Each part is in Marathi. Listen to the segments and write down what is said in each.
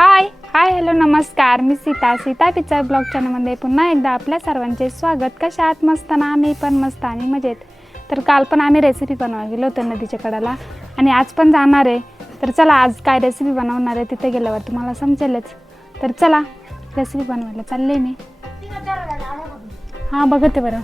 हाय हाय हॅलो नमस्कार. मी सीता. सीता पिक्चर ब्लॉग चॅनलमध्ये पुन्हा एकदा आपल्या सर्वांचे स्वागत. कशा आहात? मस्त ना? आम्ही पण मस्त आणि मजेत. तर काल पण आम्ही रेसिपी बनवा गेलो होतो नदीच्या कडाला. आणि आज पण जाणार आहे. तर चला आज काय रेसिपी बनवणार आहे तिथे गेल्यावर तुम्हाला समजेलच. तर चला रेसिपी बनवायला चालले मी. हां बघते बरं.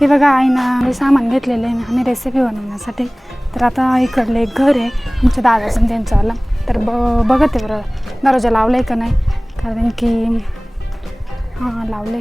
हे बघा आईनं हे सामान घेतलेलं आहे. आम्ही रेसिपी बनवण्यासाठी. तर आता इकडलं एक घर आहे आमच्या दादाचं आणि तर ब बघत आहे बरं दरवाजा लावला आहे का नाही? कारण की हां लावले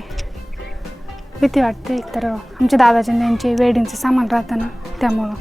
भीती वाटते तर आमच्या दादाच्या त्यांचे वेडिंगचं सामान राहतं ना त्यामुळं.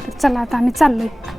तर चला आता आम्ही चाललो आहे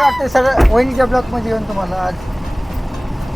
कसं वाटतं सगळं? वहिनीच्या ब्लॉकमध्ये येऊन तुम्हाला आज?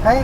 काय?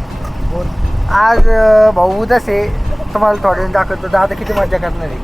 बोल. आज भाऊ उदास आहे. तुम्हाला थोडे दाखवतो. दादा किती मजा करणार आहे?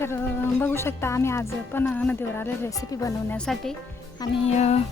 तर बघू शकता आम्ही आज पण नदीवर आले रेसिपी बनवण्यासाठी. आणि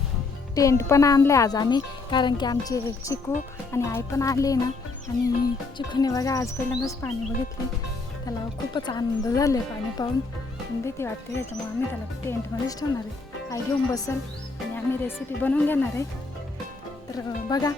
टेंट पण आणले आज आम्ही. कारण की आमची चिकू आणि आई पण आली ना. आणि चिकूने बघा आज पहिल्यांदाच पाणी बघितले. त्याला खूपच आनंद झाले पाणी पाहून. भीती वाटते त्याच्यामुळे आम्ही त्याला टेंटमध्येच ठेवणार आहे. आई घेऊन बसल. आणि आम्ही रेसिपी बनवून घेणार आहे. तर बघा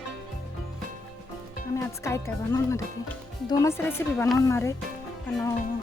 आम्ही आज काय काय बनवणार आहे ते. दोनच रेसिपी बनवणार आहे. पण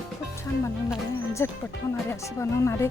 खूप छान बनवणार आहे आणि झटपट होणार आहे असं बनवणार आहे.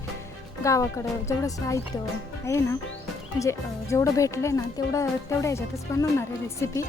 गावाकडं जेवढं साहित्य आहे ना म्हणजे जेवढं भेटलं आहे ना तेवढं तेवढ्या ह्याच्यातच बनवणार आहे रेसिपी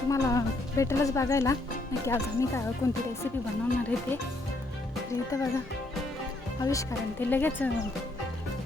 तुम्हाला भेटेलच बघायला. नक्की आज आम्ही काय कोणती रेसिपी बनवणार आहे ते. इथं बघा आविष्कार आणि ते लगेच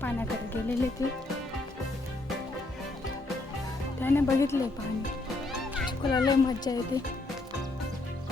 पाण्याकडे गेलेले ते. त्याने बघितले पाणी. चिकूला लय मज्जा येते.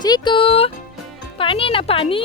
चिकू पाणी आहे ना पाणी?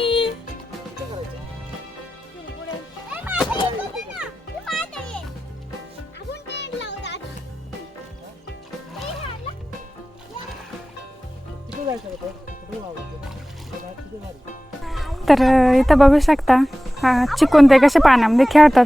तर इथं बघू शकता हा चिकून ते कसे पाण्यामध्ये खेळतात.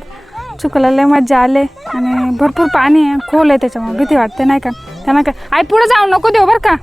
चुकला लय मज्जा आले. आणि भरपूर पाणी आहे खोल आहे त्याच्यामुळे भीती वाटते नाही का? त्यांना काय आई पुढे जाऊ नको देऊ बरं का?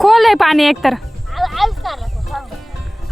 खोल आहे पाणी एकतर.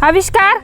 आविष्कार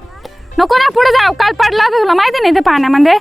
नको ना पुढे जाऊ काल पडला होता तुला माहिती नाही ते पाण्यामध्ये?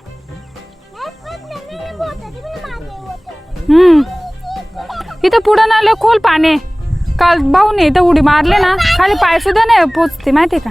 हम्म. इथं पुढं ना लय खोल पाणी आहे. काल भाऊने इथं उडी मारले ना खाली पाय सुद्धा नाही पोचते माहिती का?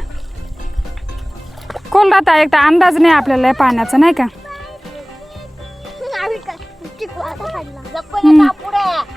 खोल राहता? एक तर अंदाज नाही आपल्याला या पाण्याचा नाही का?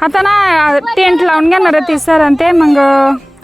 आता ना टेंट लावून घेणार आहे ती सर आणि ते मग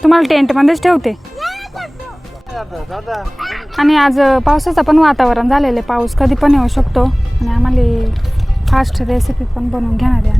तुम्हाला टेंटमध्येच ठेवते. आणि आज पावसाचं पण वातावरण झालेलं आहे. पाऊस कधी पण येऊ शकतो. आणि आम्हाला फास्ट रेसिपी पण बनवून घेणार आहे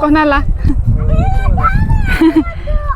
कोणाला?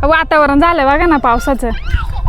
वातावरण झालं बघा ना पावसाचं.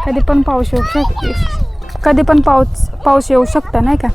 कधी पण पाऊस येऊ शक कधी पण पाऊस पाऊस येऊ शकतो नाही का?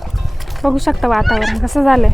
बघू शकता वातावरण कसं झालंय.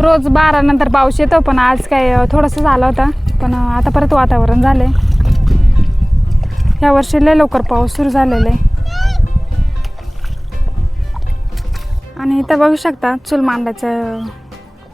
रोज बारा नंतर पाऊस येतो पण आज काय थोडंसं झालं होता पण आता परत वातावरण झालंय. या वर्षी लय लवकर पाऊस सुरू झालेला आहे. आणि इथं बघू शकता चूल मांडायचं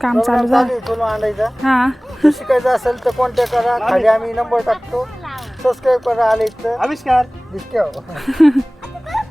काम चालू झालं. हां. शिकायचं असेल तर कॉन्टॅक्ट करा. खाली आम्ही नंबर टाकतो. सबस्क्राईब करा आले तर आविष्कार. हो.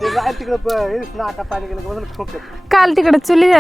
ते तिकडं प- हेच ना आता पाणी गेलं की बदल ठोकत काल तिकडे चुली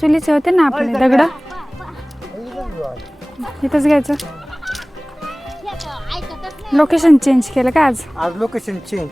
चुलीचे होते ना आपले दगड? इथंच घ्यायचं. लोकेशन चेंज केलं का आज? आज लोकेशन चेंज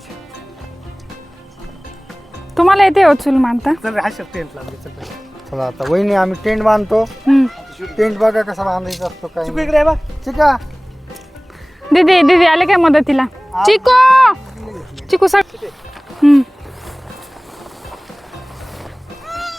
तुम्हाला येते हो चूल मांडता चल रे, हा शब्द टेंट लावले चल पहिले. चला आता वहिनी आम्ही टेंट बांधतो. हम्म. टेंट बघा कसा बांधायचा असतो काय चिकू इकडे आहे बा. ठीक आहे दीदी दीदी आले काय मदतीला? चिको! चिकू हम्म.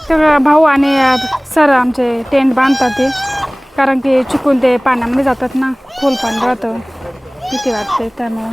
तर भाऊ आणि सर आमचे टेंट बांधतात ते. कारण की चुकून ते पाण्यामध्ये जातात ना खोल पाणी राहतं. किती वाटते त्यामुळं.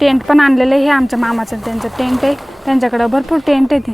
टेंट पण आणलेलं हे आमच्या मामाचं त्यांचं टेंट आहे. त्यांच्याकडं भरपूर टेंट आहे ते.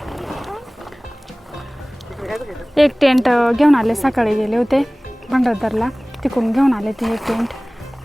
एक टेंट घेऊन आले सकाळी गेले होते भंडारदरला. तिकडून घेऊन आले ते एक टेंट.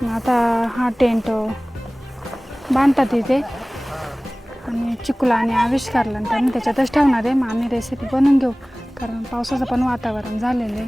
आता हा टेंट बांधतात इथे. आणि चिकुला आणि आविष्कारला आणि त्यांनी त्याच्यातच ठेवणार आहे. मग आम्ही रेसिपी बनवून घेऊ. कारण पावसाचं पण वातावरण झालेलं आहे.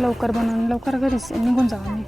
लवकर बनवून लवकर घरीच निघून जाऊ आम्ही.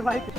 माहिती.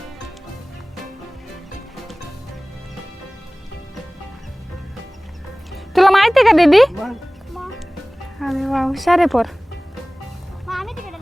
तुला माहिती का दीदी अरे वा हुशार आहे पोर आम्ही तिकडे.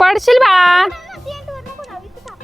पडशील बा इथं.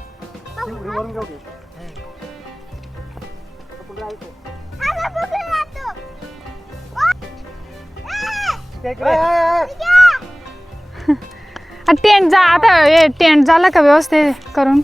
टेंट जा आता हे टेंट झाला का व्यवस्थित करून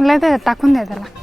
मला ते टाकून द्या त्याला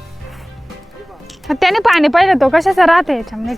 त्याने पाणी पाहिलं तो कशाचा राहते याच्यामध्ये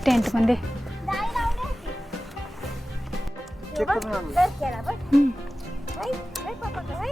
पप्पा, बाई.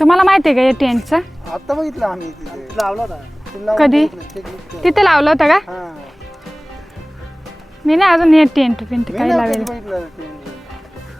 तुम्हाला माहिती आहे का हे टेंटचं? आता बघितलं आम्ही तिथे. लावला होता. ते लावून कधी? तिथे लावलं होतं का? हा. मी नाही अजून हे टेंट पिंट काही लावेल.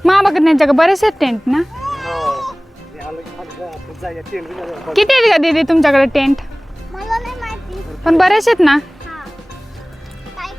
मामा त्यांच्या बरेचसे टेंट ना? जाऊया. किती आहेत का दीदी तुमच्याकडे टेंट? मला नाही माहिती. पण बरेच आहेत ना? हा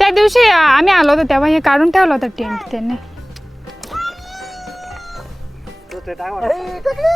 त्या दिवशी आम्ही आलो होतो तेव्हा हे काढून ठेवलं होतं टेंट त्यांनी.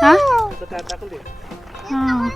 हा. हा. चटई.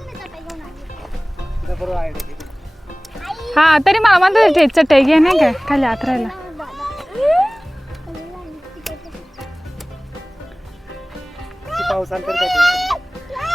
हा तरी मला म्हणतो टेटचं टे घे नाही का खाली टेन्शन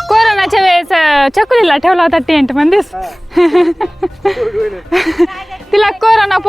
कोरोनाच्या वेळेस अं, चकुलीला ठेवला होता टेंट मध्येच नाही. तिला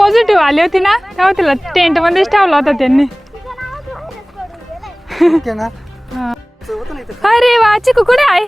पॉझिटिव्ह आली होती ना तेव्हा तिला टेंट मध्येच ठेवला होता त्यांनी. ओके ना हा. अरे वा चिकू कुठे आहे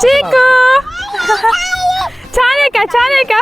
चिकू छान आहे का छान आहे का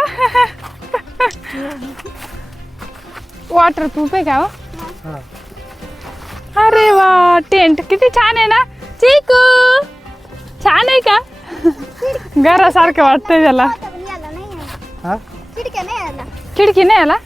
वॉटर प्रूफ आहे का हो? अरे वा टेंट किती छान आहे ना चिकू छान आहे का घरासारखं वाटतंय त्याला याला नाही. हा? खिडक्या नाही याला खिडकी नाही याला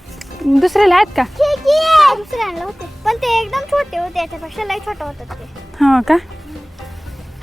दुसऱ्याला आहेत का? खिडकी आहे. दुसऱ्यांना होते. पण ते एकदम छोटे होते याच्यापेक्षा लई छोटे होतात ते. हो का?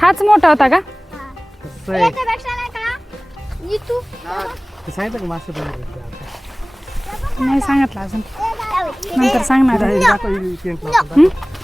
हाच मोठा होता का? हा. कसं आहे? याच्यापेक्षा नाही का? इथू ते. सांगितलं का मासे बनवले ते? नाही सांगितलं अजून. नंतर सांगणार आहे.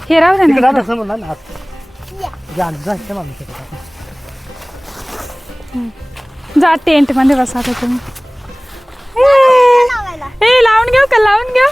हे राहू दे ना समोर ना. जा टेंटमध्ये बसा आता तुम्ही. ए लावून घेऊ का? लावून घेऊ.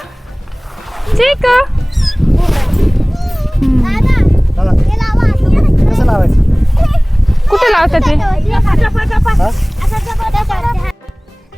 ठीक हे कसं लावायचं? कुठे लावतात ते? हा?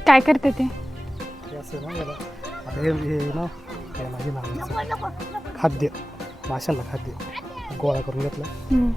काय करते ते? हे हे हे हे खाद्य. माशांना खाद्य. गोळा करून घेतला. हं.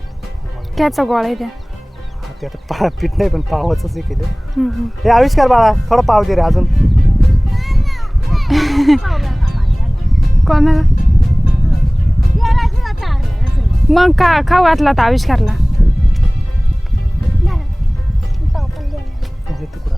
घ्यायचा गोळा आहे त्या. हा, ते आता पा पीठ नाही पण पावाचंच हे केलं. हं, हं. हे आविष्कार बाळा थोडा पाव दे रे अजून. कोणाला? मग का खाऊ घातला तर आविष्कारला? म्हणजे तुकडा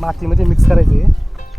मातीमध्ये मिक्स करायचं.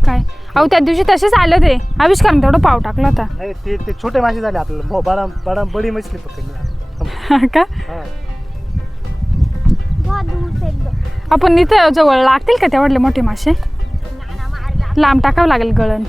काय? अहो त्या दिवशी तसेच आले होते आविष्कारने तेवढं पाव टाकला होता. नाही ते ते छोटे मासे झाले आपल्याला. भो बारा बारा बडी मछली पकडली. हा का? हा. बहुत दूर से एकदम आपण इथं जवळ लागतील का तेवढले मोठे मासे? लांब टाकावं लागेल गळण.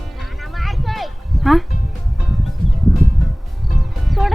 हा?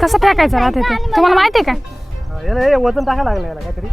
कसं फेकायचं राहते ते? तुम्हाला माहिती आहे का? याला हे वजन टाकायला लागलं याला काहीतरी.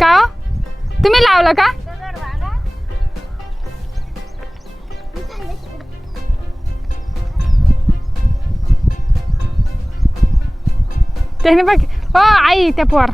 का हो? तुम्ही लावलं का? त्याने बघ हो आई त्या पोर.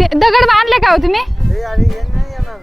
ते दगड बांधले का हो तुम्ही हे आणि हे नाही येणार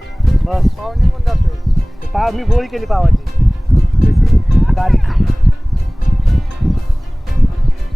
बस पाव निघून जातोय ते पाव मी गोळी केली पावाची बारीक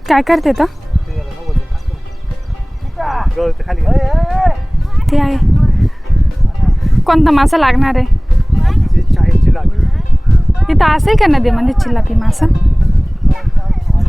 काय करते तर ते याला ना वजन टाकतो. गळतं खाली ते आहे कोणता मासा लागणार आहे ती चाळीसची लागली इथं असेल का नदीमध्ये चिल्लापी मासा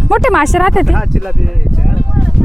मोठे मासे राहते ते हा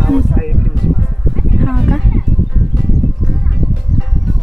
मासे हा का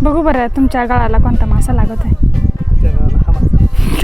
बघू बरं तुमच्या गळाला कोणता मासा लागत आहे?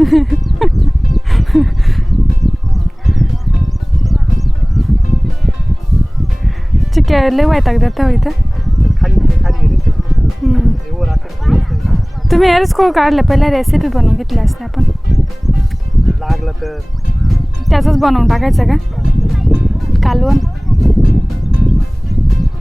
आमच्या चिके लय वैताग देता हो इथं. तुम्ही हेअरच कोळ काढलं पहिल्या रेसिपी बनवून घेतली असते आपण. लागलं तर त्याचंच बनवून टाकायचं का? कालवण.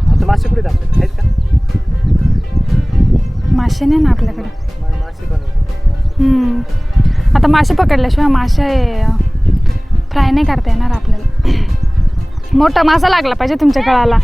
आता मासे कुठे टाकले आहेत का? मासे नाही ना आपल्याकडे. आता मासे पकडल्याशिवाय मासे फ्राय नाही करता येणार आपल्याला. मोठा मासा लागला पाहिजे तुमच्या गळाला.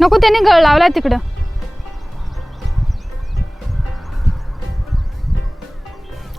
नको त्याने गळ लावलाय तिकडं.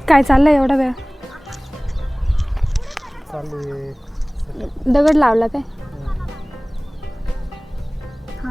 काय चाललंय एवढा वेळ? दगड लावला काय?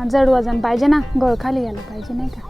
हा जड वजन पाहिजे ना गळ खाली गेला पाहिजे नाही का?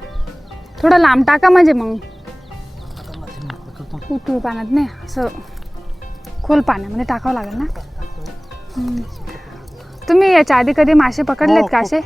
थोडं लांब टाका म्हणजे मग. उतू पाण्यात नाही असं खोल पाण्यामध्ये टाकावं लागेल ना. तुम्ही याच्या आधी कधी मासे पकडलेत हो, का असे.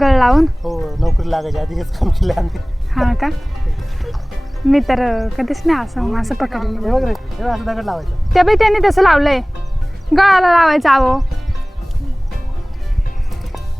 गळ लावून? हो नोकरी लागायच्या आधी हेच काम केलं आम्ही. हा का? मी तर कधीच नाही असं पकडलं हे हे असं लावायचं. त्या बाई त्यांनी तसं लावलंय. गळाला लावायचं आहो.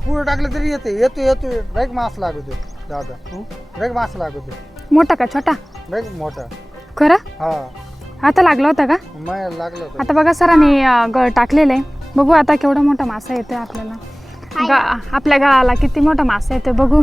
पुढे टाकलं तरी येते. येतो येतो. रेग मास लागतो. दादा. रेग मास लागतो. मोठा का छोटा? रेग मोठा. खरं? हा. आता लागला होता का? माया लागलं होतं. आता बघा सरांनी अं, गळ टाकलेलं आहे. बघू आता केवढा मोठा मासा येतोय आपल्याला. गा आपल्या गळाला किती मोठा मासा येतोय बघू.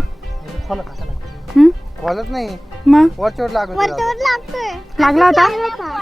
खोला लागतं? खोलत नाही. मग? वरच्यावर लागतो वरच्यावर लागतोय. लागला होता?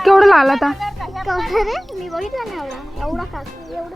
केवढा लागला होता? केवढा रे? मी बघितला नाही एवढा.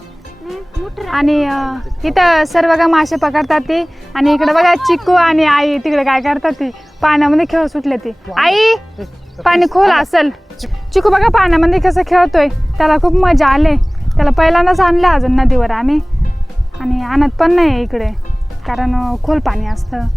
आणि इथं सर्व का मासे पकडतात ती. आणि इकडे बघा चिक्कू आणि आई तिकडे काय करतात ती. पाण्यामध्ये खेळ सुटले ती. आई पाणी खोल असेल. चिकू बघा पाण्यामध्ये कसं खेळतोय. त्याला खूप मजा आले. त्याला पहिल्यांदाच आणलं अजून नदीवर आम्ही. आणि आणत पण नाही इकडे. कारण खोल पाणी असतं.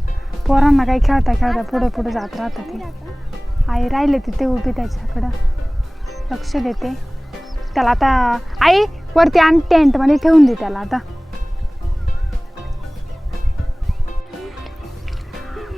पोरांना काही खेळता खेळता पुढे पुढे जात राहतं ते. आई राहिले तिथे उभी त्याच्याकडं. लक्ष देते. त्याला आता आई वरती आण टेंटमध्ये ठेवून दे त्याला आता.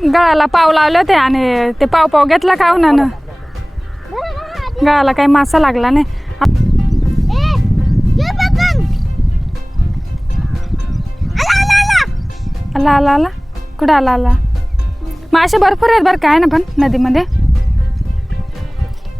गळाला पाव लावले होते आणि ते पाव पाव घेतला का ना गळाला काही मासा लागला नाही. आला आला आला. कुठं आला आला? मासे भरपूर आहेत बरं काय ना पण नदीमध्ये?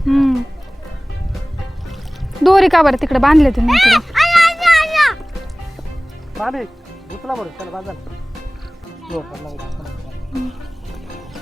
हम्म. दोरी का बरं तिकडे बांधले तुम्ही इकडे. मामी बरं चला बाजार हो, चला, चला.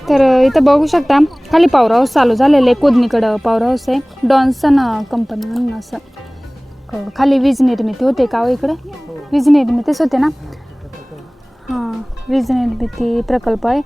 तर इथं बघू शकता खाली पॉवर हाऊस चालू झालेलं आहे कोदनीकडं पॉवर हाऊस आहे. डॉन्सन कंपनी म्हणून असं. क- खाली वीज निर्मिती होते का हो इकडे? वीज निर्मितीच होते ना? हां वीज निर्मिती प्रकल्प आहे.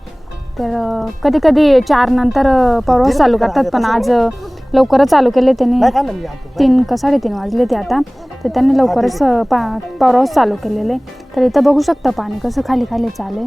तर कधी कधी चार नंतर पॉवर हाऊस चालू करतात पण आज अ, लवकरच चालू केले त्यांनी. नाही मी तीन का साडेतीन वाजले ते आता. तर त्यांनी लवकरच अ, पा पॉवर हाऊस चालू केलेले. तर इथं बघू शकता पाणी कसं खाली खाली चाले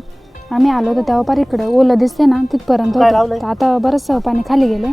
आम्ही आलो होतो तेव्हा पार इकडं. ओलं दिसते ना तिथपर्यंत काय होतं. लावलंय? तर आता बरंच पाणी खाली गेले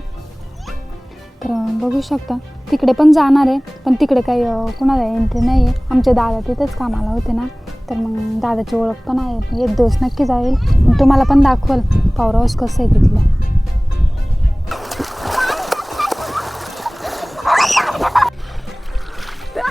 तर अ, बघू शकता. तिकडे पण जाणार आहे पण तिकडे काही अ, कुणाला एंट्री नाही आहे आमचे दादा तिथेच कामाला होते ना. तर मग दादाची ओळख पण आहे. एक दिवस नक्की जाईल. तुम्हाला पण दाखवल पॉवर हाऊस कसं आहे तिथलं.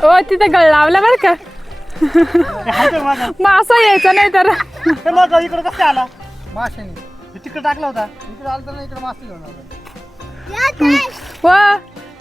ओ तिथं गळ लावला बरं का. मग असं यायचं नाही तर. हे इकडे कसं आला? माशाने. हे तिकडे टाकला होता. इकडे आलं तर इकडे मासे घेऊन आलो? व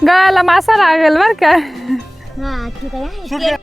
गळाला मासा लागेल बरं का. हा, ठीक आहे. सुटले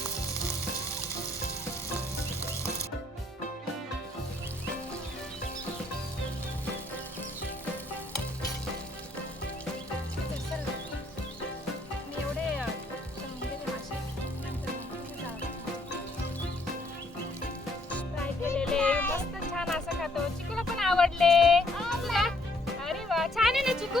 छान आहे ना चिकू?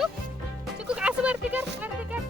चिकू असं वरती कर वरती कर.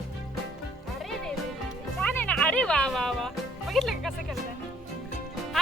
अरे रे रे रे छान आहे ना? अरे वा वा वा. बघितलं का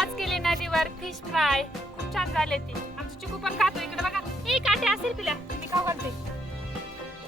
आज केली नदीवर फिश फ्राय खूप छान झाले ती. आमचं चिकू पण खातो इकडे बघा. ए काटे असेल पिल्या मी खाऊ घालते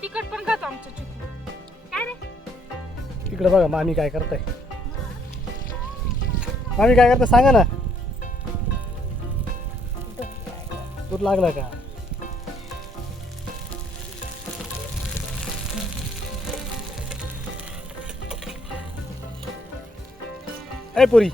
तिखट पण खातो आमचं चिकू. काय रे? इकडे बघा मामी काय करताय. मामी काय करताय? सांगा ना. दूध लागला का? ए पुरी.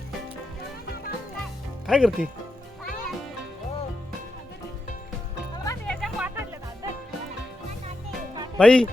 काय करते? बाई.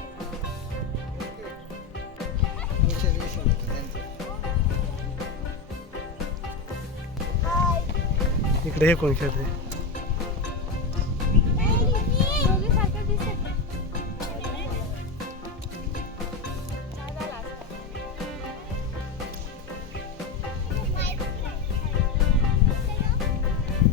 इकडे हे कोण खेळते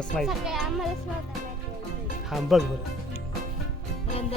वेगळंच माहिती सगळे आम्हाला स्वतः हा बघ बरं.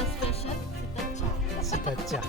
स्पेशल सीताच्या